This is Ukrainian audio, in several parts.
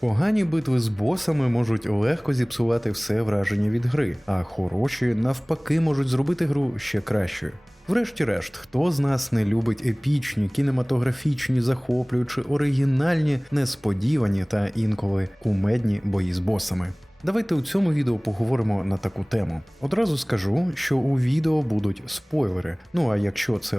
Погані битви з босами можуть легко зіпсувати все враження від гри, а хороші навпаки можуть зробити гру ще кращою. Врешті-решт, хто з нас не любить епічні, кінематографічні, захоплюючі, оригінальні, несподівані та інколи кумедні бої з босами. Давайте у цьому відео поговоримо на таку тему. Одразу скажу, що у відео будуть спойлери. Ну а якщо це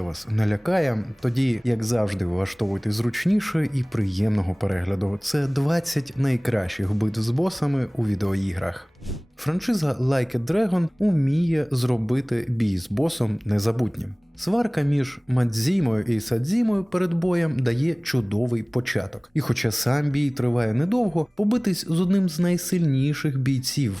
вас не лякає, тоді, як завжди, влаштовуйте зручніше і приємного перегляду. Це 20 найкращих битв з босами у відеоіграх. Франшиза Like a Dragon уміє зробити бій з босом незабутнім. Сварка між Мадзімою і Садзімою перед боєм дає чудовий початок. І хоча сам бій триває недовго, побитись з одним з найсильніших бійців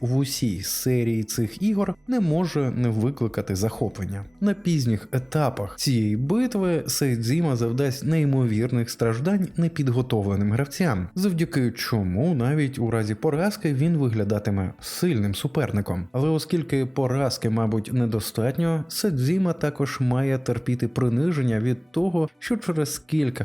в усій серії цих ігор не може не викликати захоплення. На пізніх етапах цієї битви Сайдзіма завдасть неймовірних страждань непідготовленим гравцям, завдяки чому навіть у разі поразки він виглядатиме сильним суперником. Але оскільки поразки, мабуть, недостатньо, Садзіма також має терпіти приниження від того, що через кілька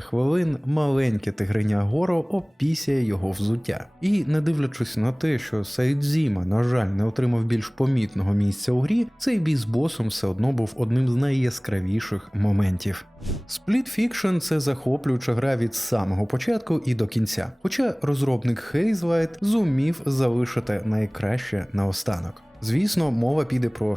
хвилин маленьке тигриня Горо опісяє його взуття. І не дивлячись на те, що Сайдзіма, на жаль, не отримав більш помітного місця у грі, цей бій з босом все одно був одним з найяскравіших моментів. Split Fiction – це захоплююча гра від самого початку і до кінця. Хоча розробник Hazelight зумів залишити найкраще наостанок. Звісно, мова піде про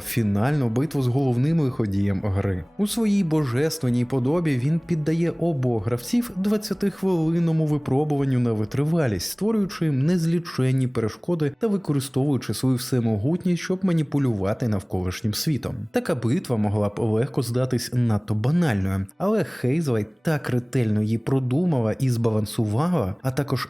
фінальну битву з головним виходієм гри. У своїй божественній подобі він піддає обох гравців 20-хвилинному випробуванню на витривалість, створюючи незліченні перешкоди та використовуючи свою всемогутність, щоб маніпулювати навколишнім світом. Така битва могла б легко здатись надто банальною, але Хейзлайт так ретельно її продумала і збалансувала, а також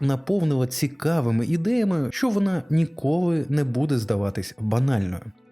наповнила цікавими ідеями, що вона ніколи не буде здаватись банальною.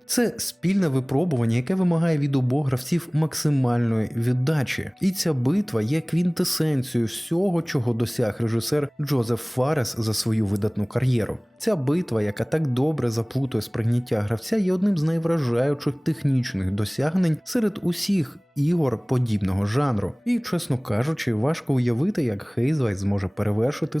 Це спільне випробування, яке вимагає від обох гравців максимальної віддачі. І ця битва є квінтесенцією всього, чого досяг режисер Джозеф Фарес за свою видатну кар'єру. Ця битва, яка так добре заплутує сприйняття гравця, є одним з найвражаючих технічних досягнень серед усіх ігор подібного жанру. І, чесно кажучи, важко уявити, як Хейзлайт зможе перевершити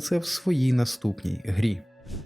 це в своїй наступній грі.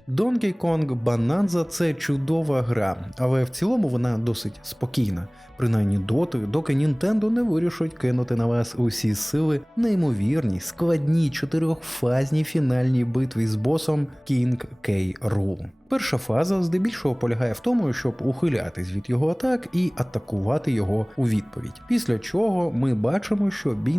Donkey Kong Bonanza – це чудова гра, але в цілому вона досить спокійна, принаймні доти, доки Nintendo не вирішить кинути на вас усі сили неймовірні, складні чотирьохфазні фінальні битви з босом King K. Rool. Перша фаза здебільшого полягає в тому, щоб ухилятись від його атак і атакувати його у відповідь. Після чого ми бачимо, що бій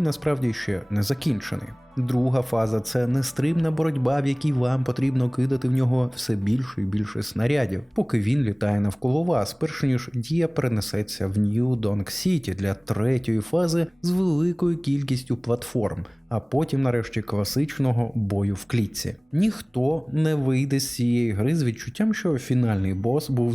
насправді ще не закінчений. Друга фаза це нестримна боротьба, в якій вам потрібно кидати в нього все більше і більше снарядів, поки він літає навколо вас, перш ніж дія перенесеться в Нью Донг Сіті для третьої фази з великою кількістю платформ, а потім, нарешті, класичного бою в клітці. Ніхто не вийде з цієї гри з відчуттям, що фінальний бос був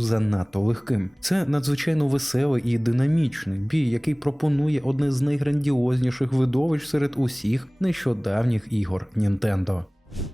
занадто легким. Це надзвичайно веселий і динамічний бій, який пропонує одне з найграндіозніших видовищ серед усіх нещодавніх ігор Nintendo.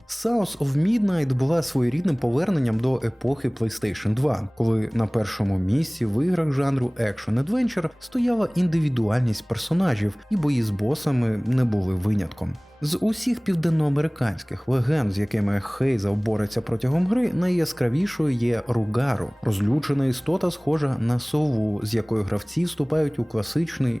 South of Midnight була своєрідним поверненням до епохи PlayStation 2, коли на першому місці в іграх жанру Action Adventure стояла індивідуальність персонажів, і бої з босами не були винятком. З усіх південноамериканських легенд, з якими Хейзел бореться протягом гри, найяскравішою є Ругару, розлючена істота, схожа на сову, з якою гравці вступають у класичний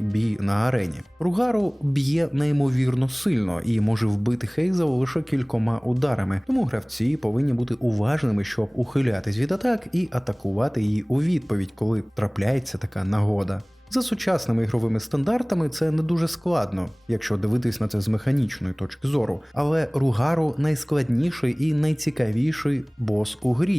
бій на арені. Ругару б'є неймовірно сильно і може вбити Хейзел лише кількома ударами, тому гравці повинні бути уважними, щоб ухилятись від атак і атакувати її у відповідь, коли трапляється така нагода. За сучасними ігровими стандартами це не дуже складно, якщо дивитись на це з механічної точки зору. Але Ругару найскладніший і найцікавіший бос у грі,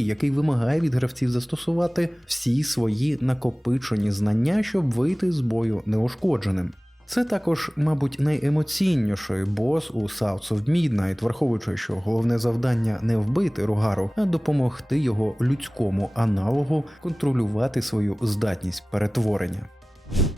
який вимагає від гравців застосувати всі свої накопичені знання, щоб вийти з бою неушкодженим. Це також, мабуть, найемоційніший бос у South of Midnight, враховуючи, що головне завдання не вбити Ругару, а допомогти його людському аналогу контролювати свою здатність перетворення.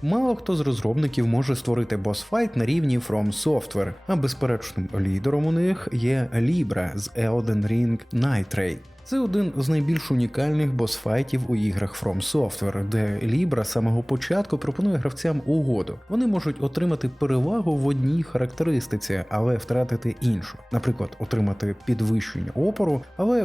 Мало хто з розробників може створити босфайт на рівні From Software, а безперечним лідером у них є Libra з Elden Ring Night Raid. Це один з найбільш унікальних босфайтів у іграх From Software, де Libra самого початку пропонує гравцям угоду. Вони можуть отримати перевагу в одній характеристиці, але втратити іншу. Наприклад, отримати підвищення опору, але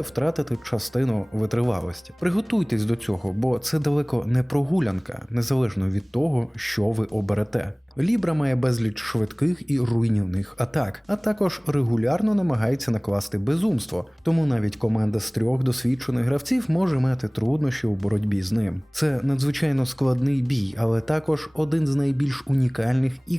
втратити частину витривалості. Приготуйтесь до цього, бо це далеко не прогулянка, незалежно від того, що ви оберете. Лібра має безліч швидких і руйнівних атак, а також регулярно намагається накласти безумство, тому навіть команда з трьох досвідчених гравців може мати труднощі у боротьбі з ним. Це надзвичайно складний бій, але також один з найбільш унікальних і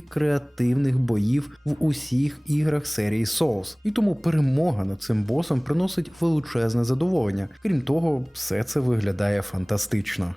креативних боїв в усіх іграх серії Souls. І тому перемога над цим босом приносить величезне задоволення. Крім того, все це виглядає фантастично.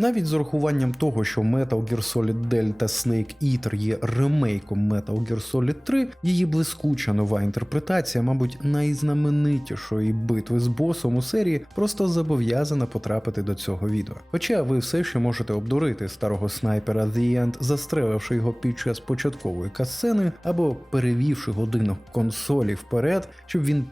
Навіть з урахуванням того, що Metal Gear Solid Delta Snake Eater є ремейком Metal Gear Solid 3, її блискуча нова інтерпретація, мабуть, найзнаменитішої битви з босом у серії, просто зобов'язана потрапити до цього відео. Хоча ви все ще можете обдурити старого снайпера The End, застреливши його під час початкової касцени, або перевівши годинок консолі вперед, щоб він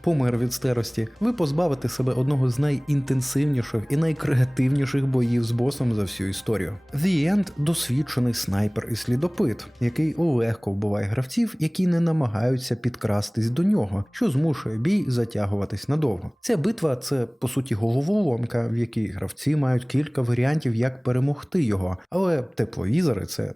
помер від старості, ви позбавите себе одного з найінтенсивніших і найкреативніших боїв з босом за всю історію. The End – досвідчений снайпер і слідопит, який легко вбиває гравців, які не намагаються підкрастись до нього, що змушує бій затягуватись надовго. Ця битва це по суті головоломка, в якій гравці мають кілька варіантів, як перемогти його, але тепловізори це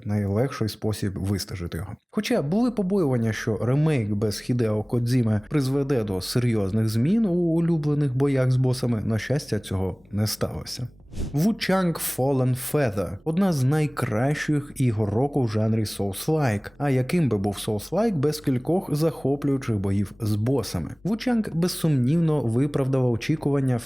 найлегший спосіб вистежити його. Хоча були побоювання, що ремейк без Хідео Кодзіме призведе до серйозних змін у улюблених боях з босами, на щастя, цього не сталося. Wuchang Fallen Feather – одна з найкращих ігор року в жанрі Souls-like. А яким би був Souls-like без кількох захоплюючих боїв з босами? Wuchang безсумнівно виправдала очікування в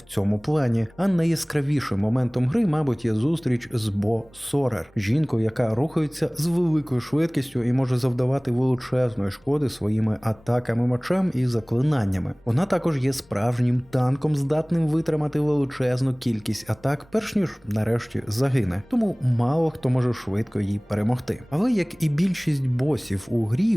цьому плані, а найяскравішим моментом гри, мабуть, є зустріч з Бо Сорер, жінкою, яка рухається з великою швидкістю і може завдавати величезної шкоди своїми атаками мечем і заклинаннями. Вона також є справжнім танком, здатним витримати величезну кількість атак перш ніж нарешті загине, тому мало хто може швидко її перемогти. Але як і більшість босів у грі,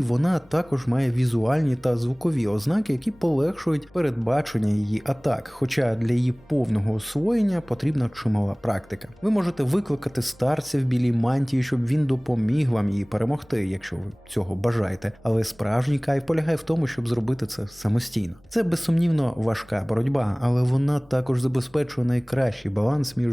вона також має візуальні та звукові ознаки, які полегшують передбачення її атак. Хоча для її повного освоєння потрібна чимала практика. Ви можете викликати старця в білій мантії, щоб він допоміг вам її перемогти, якщо ви цього бажаєте. Але справжній кайф полягає в тому, щоб зробити це самостійно. Це безсумнівно важка боротьба, але вона також забезпечує найкращий баланс між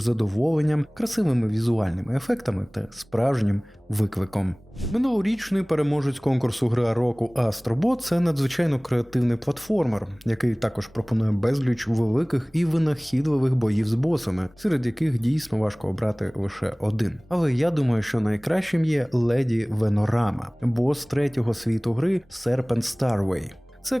задоволенням, красивими візуальними ефектами та справжнім викликом. Минулорічний переможець конкурсу Гра року Астробот це надзвичайно креативний платформер, який також пропонує безліч великих і винахідливих боїв з босами, серед яких дійсно важко обрати лише один. Але я думаю, що найкращим є Леді Венорама, бос третього світу гри Serpent Starway. Це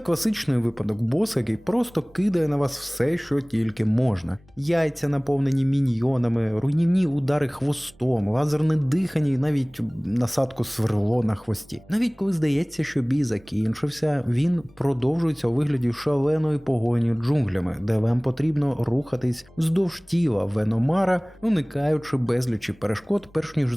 класичний випадок боса, який просто кидає на вас все, що тільки можна. Яйця наповнені міньйонами, руйнівні удари хвостом, лазерне дихання і навіть насадку сверло на хвості. Навіть коли здається, що бій закінчився, він продовжується у вигляді шаленої погоні джунглями, де вам потрібно рухатись вздовж тіла Веномара, уникаючи безлічі перешкод, перш ніж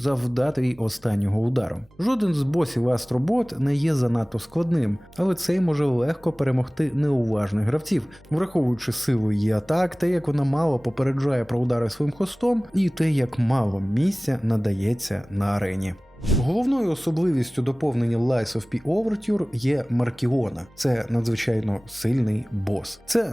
завдати їй останнього удару. Жоден з босів Астробот не є занадто складним, але цей може легко перемогти неуважних гравців, враховуючи силу її атак, те, як вона мало попереджає про удари своїм хостом, і те, як мало місця надається на арені. Головною особливістю доповнення Lies of P Overture є Маркіона. Це надзвичайно сильний бос. Це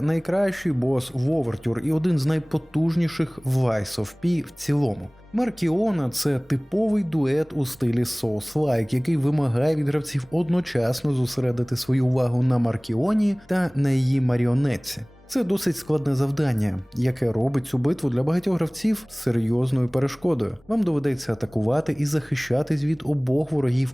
найкращий бос в Overture і один з найпотужніших в Lies of P в цілому. Маркіона це типовий дует у стилі Souls-like, який вимагає від гравців одночасно зосередити свою увагу на Маркіоні та на її маріонетці. Це досить складне завдання, яке робить цю битву для багатьох гравців серйозною перешкодою. Вам доведеться атакувати і захищатись від обох ворогів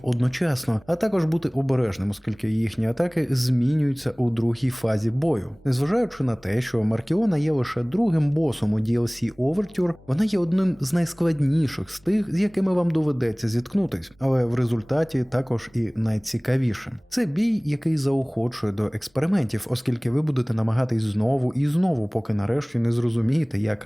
одночасно, а також бути обережним, оскільки їхні атаки змінюються у другій фазі бою. Незважаючи на те, що Маркіона є лише другим босом у DLC Overture, вона є одним з найскладніших з тих, з якими вам доведеться зіткнутись, але в результаті також і найцікавішим. Це бій, який заохочує до експериментів, оскільки ви будете намагатись знову знову і знову, поки нарешті не зрозумієте, як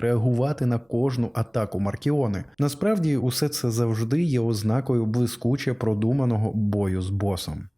реагувати на кожну атаку Маркіони. Насправді, усе це завжди є ознакою блискуче продуманого бою з босом.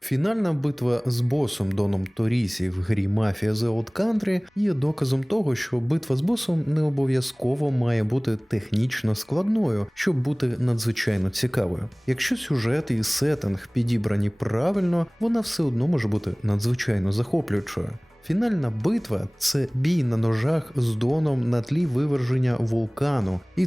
Фінальна битва з босом Доном Торісі в грі Mafia The Old Country є доказом того, що битва з босом не обов'язково має бути технічно складною, щоб бути надзвичайно цікавою. Якщо сюжет і сеттинг підібрані правильно, вона все одно може бути надзвичайно захоплюючою. Фінальна битва це бій на ножах з доном на тлі виверження вулкану, і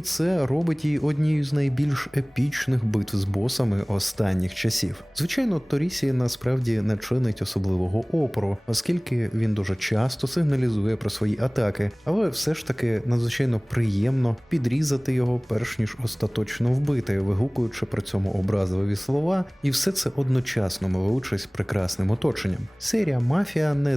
це робить її однією з найбільш епічних битв з босами останніх часів. Звичайно, Торісі насправді не чинить особливого опору, оскільки він дуже часто сигналізує про свої атаки, але все ж таки надзвичайно приємно підрізати його перш ніж остаточно вбити, вигукуючи при цьому образливі слова, і все це одночасно милуючись прекрасним оточенням. Серія Мафія не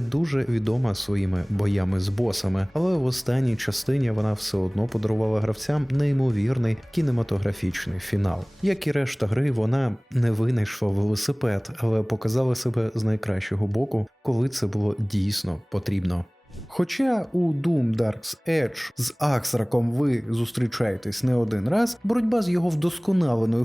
дуже відома своїми боями з босами, але в останній частині вона все одно подарувала гравцям неймовірний кінематографічний фінал. Як і решта гри, вона не винайшла велосипед, але показала себе з найкращого боку, коли це було дійсно потрібно. Хоча у Doom Dark's Edge з Аксраком ви зустрічаєтесь не один раз, боротьба з його вдосконаленою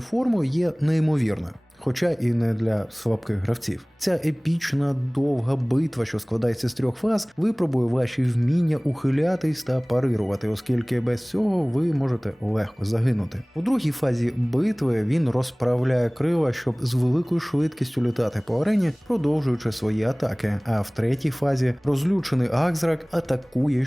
формою є неймовірною. Хоча і не для слабких гравців. Ця епічна довга битва, що складається з трьох фаз, випробує ваші вміння ухилятись та парирувати, оскільки без цього ви можете легко загинути. У другій фазі битви він розправляє крила, щоб з великою швидкістю літати по арені, продовжуючи свої атаки. А в третій фазі розлючений Акзрак атакує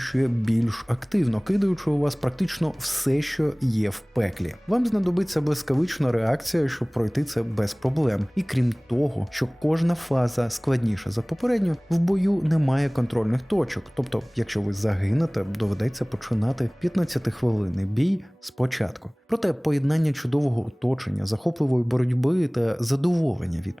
ще більш активно, кидаючи у вас практично все, що є в пеклі. Вам знадобиться блискавична реакція, щоб пройти це без проблем. І крім того, що кожна фаза складніша за попередню, в бою немає контрольних точок. Тобто, якщо ви загинете, доведеться починати 15-хвилинний бій спочатку. Проте поєднання чудового оточення, захопливої боротьби та задоволення від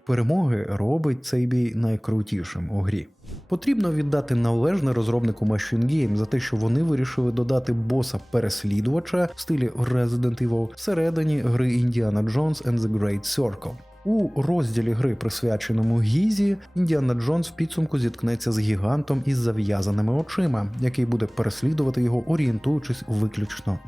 перемоги робить цей бій найкрутішим у грі. Потрібно віддати належне розробнику Machine Game за те, що вони вирішили додати боса переслідувача в стилі Resident Evil всередині гри Indiana Jones and the Great Circle. У розділі гри, присвяченому Гізі, Індіана Джонс в підсумку зіткнеться з гігантом із зав'язаними очима, який буде переслідувати його, орієнтуючись виключно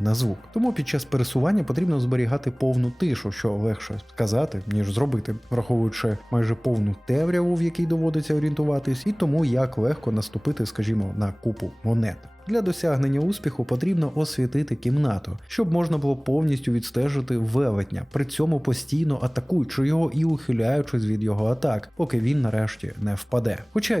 на звук. Тому під час пересування потрібно зберігати повну тишу, що легше сказати, ніж зробити, враховуючи майже повну темряву, в якій доводиться орієнтуватись, і тому як легко наступити, скажімо, на купу монет. Для досягнення успіху потрібно освітити кімнату, щоб можна було повністю відстежити велетня, при цьому постійно атакуючи його і ухиляючись від його атак, поки він нарешті не впаде. Хоча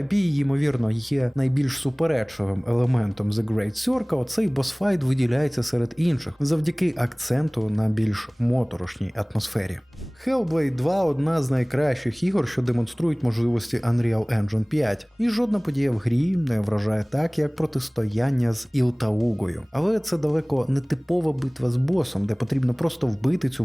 бій, ймовірно, є найбільш суперечливим елементом The Great Circle, цей босфайт виділяється серед інших завдяки акценту на більш моторошній атмосфері. Hellblade 2 одна з найкращих ігор, що демонструють можливості Unreal Engine 5, і жодна подія в грі не вражає так, як протистояння з Ілтаугою. Але це далеко не типова битва з босом, де потрібно просто вбити цю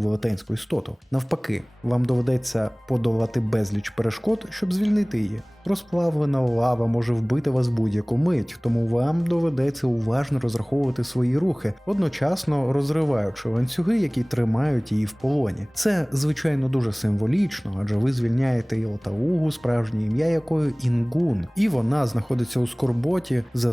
велетенську істоту. Навпаки, вам доведеться подолати безліч перешкод, щоб звільнити її. Розплавлена лава може вбити вас будь-яку мить, тому вам доведеться уважно розраховувати свої рухи, одночасно розриваючи ланцюги, які тримають її в полоні. Це, звичайно, дуже символічно, адже ви звільняєте Ілтаугу, справжнє ім'я якої Інгун, і вона знаходиться у скорботі за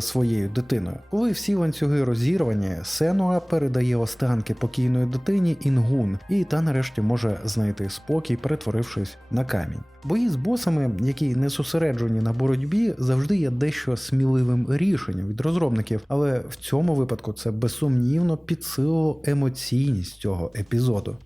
своєю дитиною. Коли всі ланцюги розірвані, Сенуа передає останки покійної дитині Інгун, і та нарешті може знайти спокій, перетворившись на камінь. Бої з босами, які не зосереджені на боротьбі, завжди є дещо сміливим рішенням від розробників, але в цьому випадку це безсумнівно підсилило емоційність цього епізоду.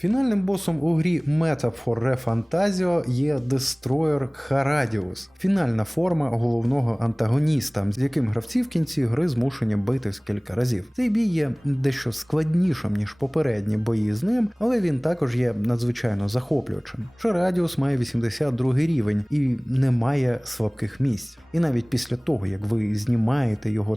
Фінальним босом у грі Meta for Re Fantasio є Destroyer Харадіус, фінальна форма головного антагоніста, з яким гравці в кінці гри змушені битись кілька разів. Цей бій є дещо складнішим, ніж попередні бої з ним, але він також є надзвичайно захоплюючим. Шарадіус має 82 рівень і не має слабких місць. І навіть після того, як ви знімаєте його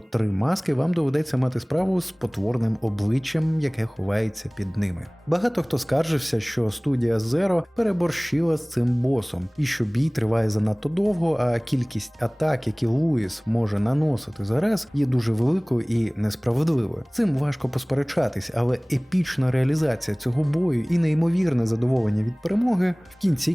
три маски, вам доведеться мати справу з потворним обличчям, яке ховається під ними. Багато хто скаржився, що студія Zero переборщила з цим босом, і що бій триває занадто довго, а кількість атак, які Луїс може наносити зараз, є дуже великою і несправедливою. Цим важко посперечатись, але епічна реалізація цього бою і неймовірне задоволення від перемоги в кінці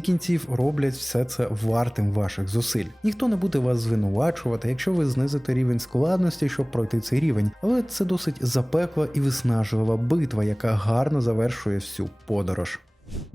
кінців роблять все це вартим ваших зусиль. Ніхто не буде вас звинувачувати, якщо ви знизите рівень складності, щоб пройти цей рівень, але це досить запекла і виснажлива битва, яка гарно завершує всю подорож.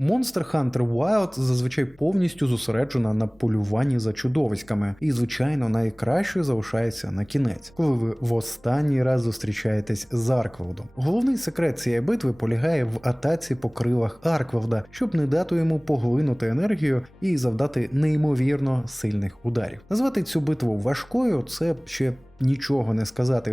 Monster Hunter Wild зазвичай повністю зосереджена на полюванні за чудовиськами, і, звичайно, найкращою залишається на кінець, коли ви в останній раз зустрічаєтесь з Арквелдом. Головний секрет цієї битви полягає в атаці по крилах Арквелда, щоб не дати йому поглинути енергію і завдати неймовірно сильних ударів. Назвати цю битву важкою це ще нічого не сказати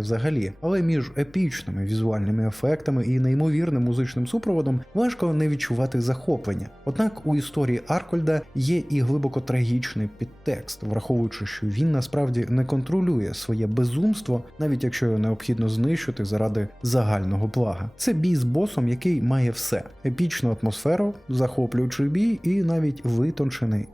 взагалі, але між епічними візуальними ефектами і неймовірним музичним супроводом важко не відчувати захоплення. Однак у історії Аркольда є і глибоко трагічний підтекст, враховуючи, що він насправді не контролює своє безумство, навіть якщо його необхідно знищити заради загального блага. Це бій з босом, який має все: епічну атмосферу, захоплюючий бій і навіть витончений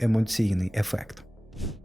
емоційний ефект.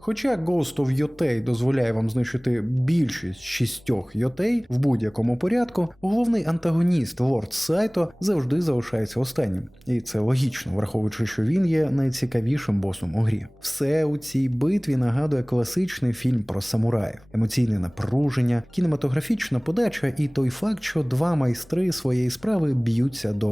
Хоча Ghost of Yotei дозволяє вам знищити більшість шістьох йотей в будь-якому порядку, головний антагоніст Лорд Сайто завжди залишається останнім, і це логічно, враховуючи, що він є найцікавішим босом у грі. Все у цій битві нагадує класичний фільм про самураїв, емоційне напруження, кінематографічна подача і той факт, що два майстри своєї справи б'ються до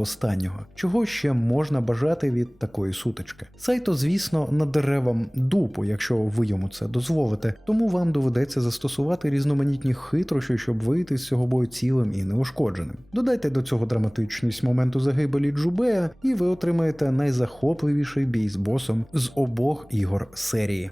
останнього. Чого ще можна бажати від такої сутички? Сайто, звісно, надере вам дупу, якщо ви йому це дозволите, тому вам доведеться застосувати різноманітні хитрощі, щоб вийти з цього бою цілим і неушкодженим. Додайте до цього драматичність моменту загибелі Джубея, і ви отримаєте найзахопливіший бій з босом з обох ігор серії.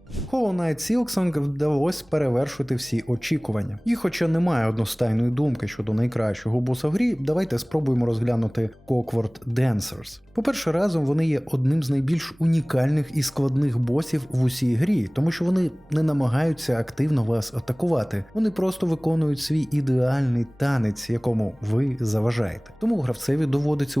Hollow Knight Silksong вдалося перевершити всі очікування. І хоча немає одностайної думки щодо найкращого боса в грі, давайте спробуємо розглянути Clockwork Dancers. По-перше, разом вони є одним з найбільш унікальних і складних босів в усій грі, тому що вони не намагаються активно вас атакувати, вони просто виконують свій ідеальний танець, якому ви заважаєте. Тому гравцеві доводиться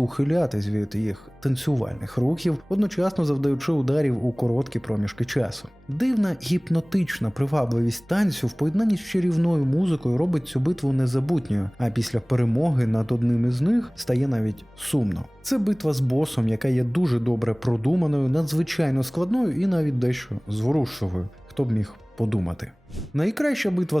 ухилятись від їх танцювальних рухів, одночасно завдаючи ударів у короткі проміжки часу. Дивна гіпнотична привабливість танцю в поєднанні з чарівною музикою робить цю битву незабутньою, а після перемоги над одним із них стає навіть сумно. Це битва з босом, яка є дуже добре продуманою, надзвичайно складною і навіть дещо зворушливою. Хто б міг подумати. Найкраща битва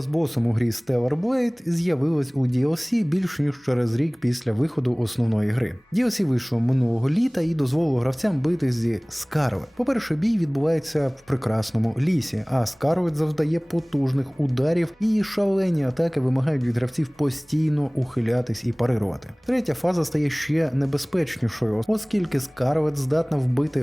з босом у грі Stellar Blade з'явилась у DLC більш ніж через рік після виходу основної гри. DLC вийшов минулого літа і дозволив гравцям бити зі Скарлет. По-перше, бій відбувається в прекрасному лісі, а Скарлет завдає потужних ударів, і шалені атаки вимагають від гравців постійно ухилятись і парирувати. Третя фаза стає ще небезпечнішою, оскільки Скарлет здатна вбити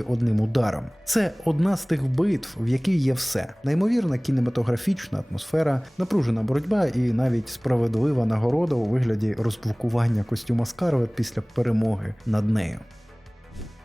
одним ударом. Це одна з тих битв, в якій є все: неймовірна кінематографічна атмосфера, напружена боротьба і навіть справедлива нагорода у вигляді розблокування костюма Скарлет після перемоги над нею.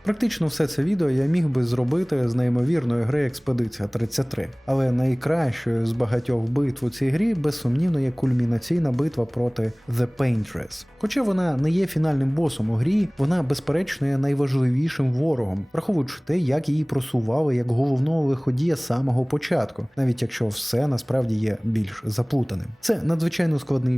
Практично все це відео я міг би зробити з неймовірної гри Експедиція 33, але найкращою з багатьох битв у цій грі безсумнівно є кульмінаційна битва проти The Paintress. Хоча вона не є фінальним босом у грі, вона безперечно є найважливішим ворогом, враховуючи те, як її просували як головного виходія з самого початку, навіть якщо все насправді є більш заплутаним. Це надзвичайно складний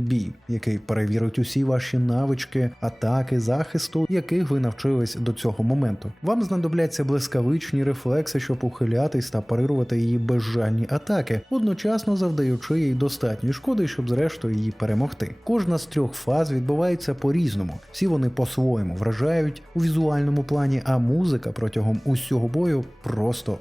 бій, який перевірить усі ваші навички, атаки, захисту, яких ви навчились до цього моменту. Вам знадобляться блискавичні рефлекси, щоб ухилятись та парирувати її безжальні атаки, одночасно завдаючи їй достатньої шкоди, щоб зрештою її перемогти. Кожна з трьох фаз відбувається по-різному. Всі вони по-своєму вражають у візуальному плані, а музика протягом усього бою просто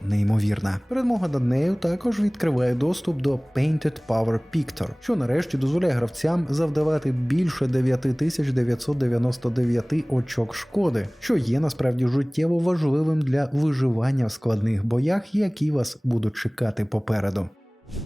неймовірна. Перемога над нею також відкриває доступ до Painted Power Pictor, що нарешті дозволяє гравцям завдавати більше 9999 очок шкоди, що є насправді життєво важливим для виживання в складних боях, які вас будуть чекати попереду.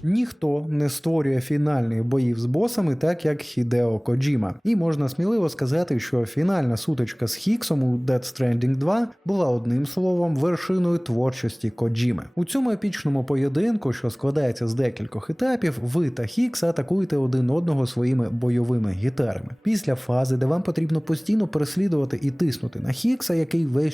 Ніхто не створює фінальних боїв з босами так, як Хідео Коджіма, і можна сміливо сказати, що фінальна сутичка з Хіксом у Dead Stranding 2 була одним словом вершиною творчості Коджіми. У цьому епічному поєдинку, що складається з декількох етапів, ви та Хікс атакуєте один одного своїми бойовими гітарами. Після фази, де вам потрібно постійно переслідувати і тиснути на Хікса, який весь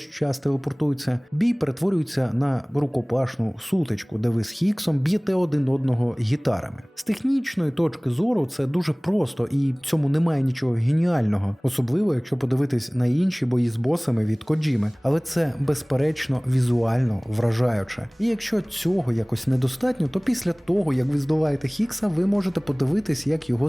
час телепортується, бій перетворюється на рукопашну сутичку, де ви з Хіксом б'єте один одного гітарами. З технічної точки зору це дуже просто і цьому немає нічого геніального, особливо якщо подивитись на інші бої з босами від Коджіми, але це безперечно візуально вражаюче. І якщо цього якось недостатньо, то після того як ви здолаєте Хікса, ви можете подивитись, як його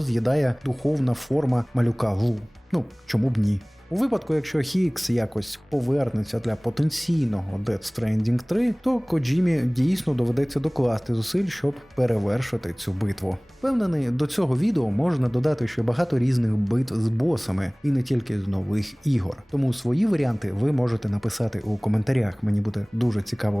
з'їдає духовна форма малюка Лу. Ну чому б ні? У випадку, якщо Хікс якось повернеться для потенційного Death Stranding 3, то Коджімі дійсно доведеться докласти зусиль, щоб перевершити цю битву. Впевнений, до цього відео можна додати ще багато різних битв з босами, і не тільки з нових ігор. Тому свої варіанти ви можете написати у коментарях. Мені буде дуже цікаво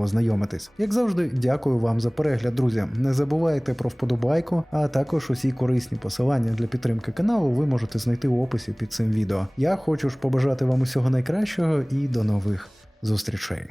ознайомитись. Як завжди, дякую вам за перегляд, друзі. Не забувайте про вподобайку, а також усі корисні посилання для підтримки каналу ви можете знайти у описі під цим відео. Я хочу ж побажати вам усього найкращого і до нових зустрічей.